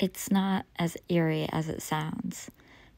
It's not as eerie as it sounds.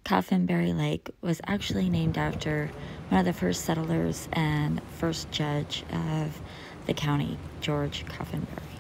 Coffenbury Lake was actually named after one of the first settlers and first judge of the county, George Coffenbury.